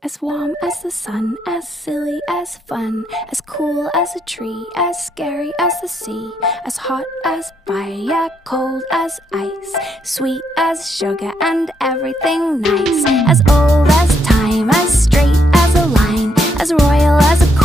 As warm as the sun, as silly as fun, as cool as a tree, as scary as the sea, as hot as fire, cold as ice, sweet as sugar, and everything nice.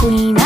queen.